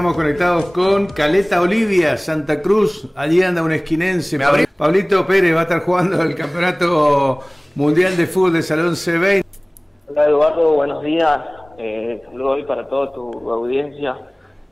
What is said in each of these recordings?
Estamos conectados con Caleta Olivia, Santa Cruz. Allí anda un esquinense. Me abrí. Pablito Pérez va a estar jugando el Campeonato Mundial de Fútbol de Salón C20. Hola Eduardo, buenos días. Eh, saludo hoy para toda tu audiencia.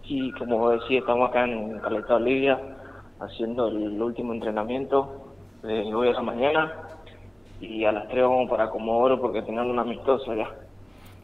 Y como decía, estamos acá en Caleta Olivia haciendo el último entrenamiento de hoy a la mañana. Y a las 3 vamos para Comodoro porque tenemos un amistoso ya.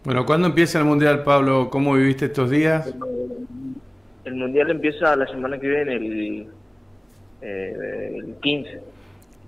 Bueno, ¿cuándo empieza el Mundial, Pablo? ¿Cómo viviste estos días? El Mundial empieza la semana que viene, el, eh, el 15.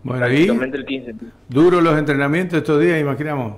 Bueno, ¿y Prácticamente el 15. duros los entrenamientos estos días, imaginamos?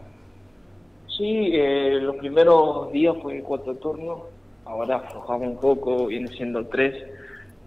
Sí, eh, los primeros días fue cuatro turnos, ahora aflojamos un poco, viene siendo tres,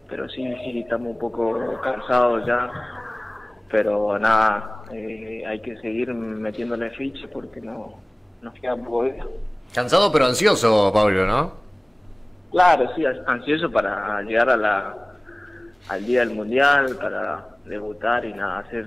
pero sí, sí, estamos un poco cansados ya, pero nada, eh, hay que seguir metiéndole ficha porque no nos queda poco día. Cansado pero ansioso, Pablo, ¿no? Claro, sí, ansioso para llegar a la, al día del Mundial, para debutar y nada, hacer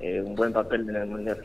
eh, un buen papel en el Mundial.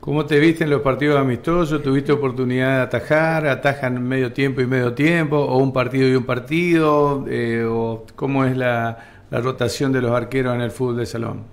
¿Cómo te viste en los partidos amistosos? ¿Tuviste oportunidad de atajar? ¿Atajan medio tiempo y medio tiempo? ¿O un partido y un partido? Eh, ¿O cómo es la, la rotación de los arqueros en el fútbol de salón?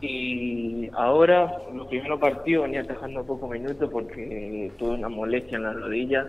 Y ahora, los primeros partidos venía atajando pocos minutos porque tuve una molestia en la rodilla,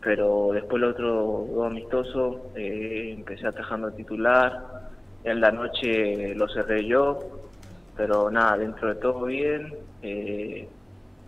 pero después los otros dos amistosos eh, empecé atajando titular, en la noche lo cerré yo, pero nada, dentro de todo bien, eh,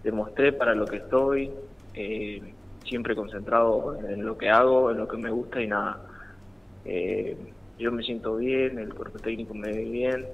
demostré para lo que estoy, eh, siempre concentrado en lo que hago, en lo que me gusta y nada. Eh, yo me siento bien, el cuerpo técnico me ve bien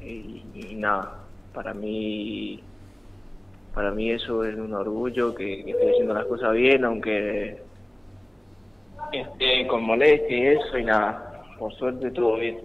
y, nada, para mí para mí eso es un orgullo que estoy haciendo las cosas bien, aunque esté con molestia y eso y nada, por suerte todo bien.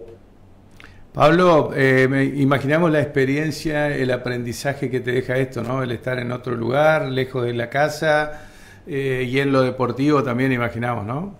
Pablo, eh, imaginamos la experiencia, el aprendizaje que te deja esto, ¿no? El estar en otro lugar, lejos de la casa eh, y en lo deportivo también imaginamos, ¿no?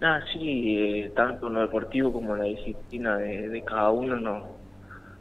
Nada, sí, eh, tanto en lo deportivo como en la disciplina de, de cada uno nos,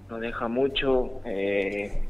nos deja mucho, eh,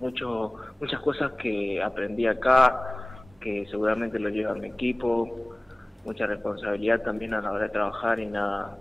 mucho, muchas cosas que aprendí acá, que seguramente lo lleva mi equipo, mucha responsabilidad también a la hora de trabajar y nada.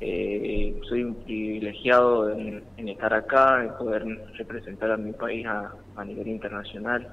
eh, soy un privilegiado en, en estar acá, en poder representar a mi país a, a nivel internacional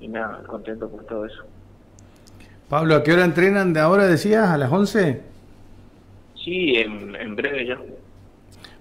y nada, contento por todo eso. Pablo, ¿a qué hora entrenan de ahora, decías? ¿A las 11? Sí, en, en breve ya.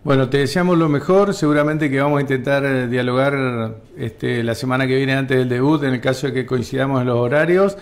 Bueno, te deseamos lo mejor. Seguramente que vamos a intentar eh, dialogar este, la semana que viene antes del debut, en el caso de que coincidamos en los horarios.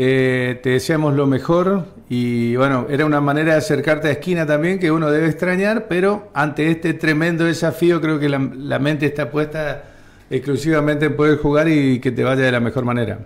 Eh, te deseamos lo mejor y bueno, era una manera de acercarte a esquina también que uno debe extrañar, pero ante este tremendo desafío creo que la, la mente está puesta exclusivamente en poder jugar y que te vaya de la mejor manera.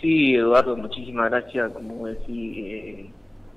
Sí, Eduardo, muchísimas gracias. Como decís, eh,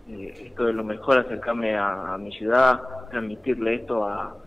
eh, esto es lo mejor, acercarme a, a mi ciudad, transmitirle esto a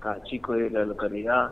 cada chico de la localidad.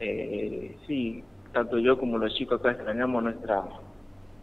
Eh, sí, tanto yo como los chicos acá extrañamos nuestra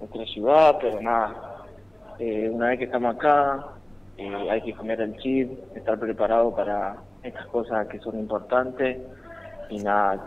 nuestra ciudad, pero nada, eh, una vez que estamos acá, eh, hay que cambiar el chip, estar preparado para estas cosas que son importantes. Y nada,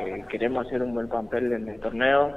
eh, queremos hacer un buen papel en el torneo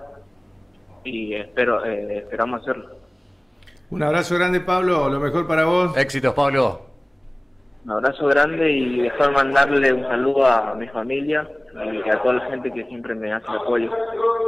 y espero eh, esperamos hacerlo. Un abrazo grande, Pablo. Lo mejor para vos. Éxitos, Pablo. Un abrazo grande y dejar mandarle un saludo a mi familia y a toda la gente que siempre me hace apoyo.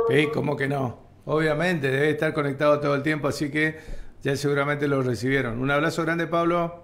Sí, ¿cómo que no? Obviamente, debe estar conectado todo el tiempo, así que ya seguramente lo recibieron. Un abrazo grande, Pablo.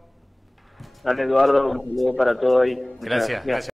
Dale Eduardo, un saludo para todos. y muchas Gracias, gracias.